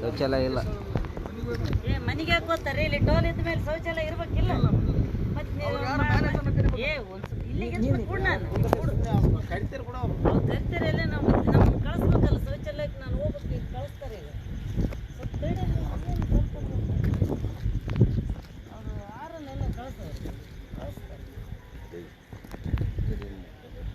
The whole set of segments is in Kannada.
ಶೌಚಾಲಯ ಇಲ್ಲ. ಏ ಮನೆಗೆ ಹಾಕೋತಾರೆ. ಇಲ್ಲಿ ಟೋಲ್ ಇದ್ದ ಮೇಲೆ ಶೌಚಾಲಯ ಇರ್ಬೇಕಿಲ್ಲ. ಮತ್ ನೀವು ಮಾ-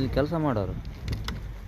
ಇಲ್ಲಿ ಕೆಲಸ ಮಾಡೋರು.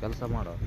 ಕೆಲಸ ಮಾಡೋರು.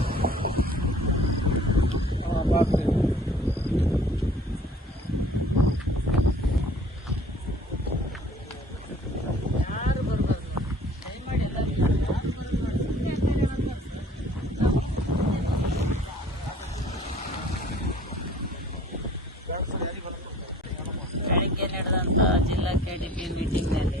ನಡೆದಂಥ ಜಿಲ್ಲಾ ಕೆಡಿಪಿ ಮೀಟಿಂಗ್ನಲ್ಲಿ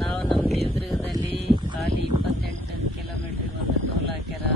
ನಾವು ನಮ್ಮ ದೇವದುರ್ಗದಲ್ಲಿ ಖಾಲಿ ಇಪ್ಪತ್ತೆಂಟು ಕಿಲೋಮೀಟ್ರಿಗೆ ಒಂದು ಟೋಲ್ ಹಾಕ್ಯಾರ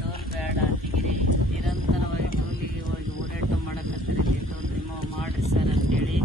ಟೋಲ್ ಬೇಡ ಅಂತಿಗಿರಿ ನಿರಂತರವಾಗಿ ಟೋಲಿಗೆ ಹೋಗಿ ಓಡಾಟ ಮಾಡಕತ್ತಾರೆ. ಇಲ್ಲಿ ಟೋಲ್ ರಿಮೂವ್ ಮಾಡಿರಿ ಸರ್ ಅಂತೇಳಿ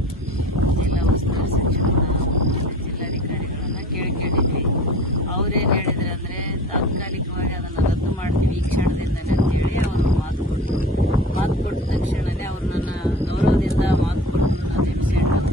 ಜಿಲ್ಲಾ ಉಸ್ತುವಾರಿ ಸಚಿವರನ್ನ ಜಿಲ್ಲಾಧಿಕಾರಿಗಳನ್ನ ಕೇಳ್ಕೊಂಡಿದ್ವಿ. ಅವ್ರೇನು ಹೇಳಿದ್ರು ಅಂದರೆ, ತಾತ್ಕಾಲಿಕವಾಗಿ ಅದನ್ನು ರದ್ದು ಮಾಡ್ತೀವಿ ಈ ಕ್ಷಣದಿಂದಲೇ ಅಂತೇಳಿ ಅವರು ಮಾತು ಕೊಟ್ಟರು ಮಾತು ಕೊಟ್ಟ ತಕ್ಷಣವೇ ಅವರು ನನ್ನ ಗೌರವದಿಂದ ಮಾತು ಕೊಟ್ಟು ನನ್ನ ನೆನೆಸ್ಕೊಂಡು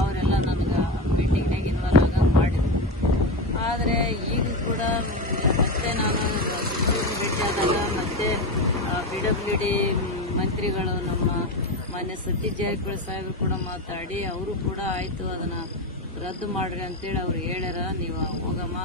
ಅವರೆಲ್ಲ ನನಗೆ ಮೀಟಿಂಗ್ನಾಗ ಇನ್ವಾಲ್ವ್ ಆಗಂಗೆ ಮಾಡಿದ್ರು ಆದರೆ ಈಗ ಕೂಡ ಮತ್ತೆ ನಾನು ಬೆಂಗಳೂರಿಗೆ ಭೇಟಿಯಾದಾಗ ಮತ್ತೆ ಪಿ ಡಬ್ಲ್ಯೂ ಡಿ ಮಂತ್ರಿಗಳು ನಮ್ಮ ಮಾನ್ಯ ಸತೀಶ್ ಜಾರಕಿಹೊಳಿ ಸಾಹೇಬರು ಕೂಡ ಮಾತಾಡಿ, ಅವರು ಕೂಡ ಆಯಿತು ಅದನ್ನು ರದ್ದು ಮಾಡ್ರಿ ಅಂತೇಳಿ ಅವ್ರು ಹೇಳ್ಯಾರ. ನೀವು ಹೋಗಮ್ಮ.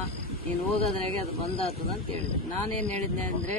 ನೀನು ಹೋಗೋದ್ರಾಗೆ ಅದು ಬಂದ್ ಆಗ್ತದ ಅಂತ ಹೇಳಿದ್ರು. ನಾನೇನು ಹೇಳಿದ್ನೆ ಅಂದರೆ,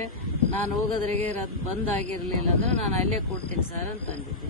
ನಾನು ಹೋಗೋದ್ರಾಗೆ ರದ್ದು ಬಂದ್ ಆಗಿರಲಿಲ್ಲ ಅಂದ್ರೆ ನಾನು ಅಲ್ಲೇ ಕೊಡ್ತೀನಿ ಸರ್ ಅಂತ ಅಂದಿದ್ದೆ.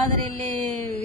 ಆದರೆ ಇಲ್ಲಿ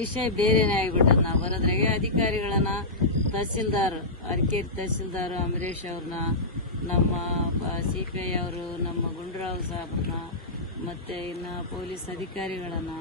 ವಿಷಯ ಬೇರೆನೇ ಆಗಿಬಿಟ್ಟದ. ನಾವು ಬರೋದ್ರಾಗೆ ಅಧಿಕಾರಿಗಳನ್ನ ತಹಸೀಲ್ದಾರ್, ಅರಕೇರಿ ತಹಸೀಲ್ದಾರ್ ಅಮರೇಶ್ ಅವ್ರನ್ನ, ನಮ್ಮ ಸಿ ಪಿ ಐ ಅವರು, ನಮ್ಮ ಗುಂಡ್ರಾವ್ ಸಾಹೇಬ್ರನ್ನ ಮತ್ತು ಇನ್ನು ಪೊಲೀಸ್ ಅಧಿಕಾರಿಗಳನ್ನು,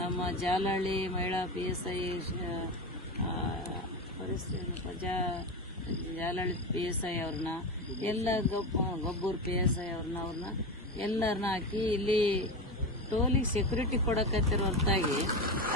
ನಮ್ಮ ಜಾಲಹಳ್ಳಿ ಮಹಿಳಾ ಪಿ ಎಸ್ ಐ ಪರಿಸ್ಥಿತಿ ಜಾ, ಜಾಲಹಳ್ಳಿ ಪಿ ಎಸ್ ಐ ಅವ್ರನ್ನ, ಎಲ್ಲ ಗೊಬ್ಬ ಗಬ್ಬೂರು ಪಿ ಎಸ್ ಐ ಅವ್ರನ್ನ ಅವ್ರನ್ನ ಎಲ್ಲರನ್ನ ಹಾಕಿ ಇಲ್ಲಿ ಟೋಲಿಗೆ ಸೆಕ್ಯೂರಿಟಿ ಕೊಡಕತ್ತಿರೋ ಹೊರತಾಗಿ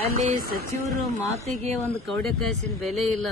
ಅಲ್ಲಿ ಸಚಿವರು ಮಾತಿಗೆ ಒಂದು ಕೌಡೆ ಕಾಯಿಸಿನ ಬೆಲೆ ಇಲ್ಲ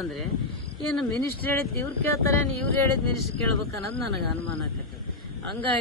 ಏನು ಮಿನಿಸ್ಟ್ರ್ ಹೇಳಿದ್ದು ಇವ್ರು ಕೇಳ್ತಾರೆ ಇವ್ರು ಹೇಳಿದ ಮಿನಿಸ್ಟ್ರ್ ಕೇಳ್ಬೇಕು ಅನ್ನೋದು ನನಗೆ ಅನುಮಾನ ಆಕತ್ತೆ ಹಂಗಾಗಿ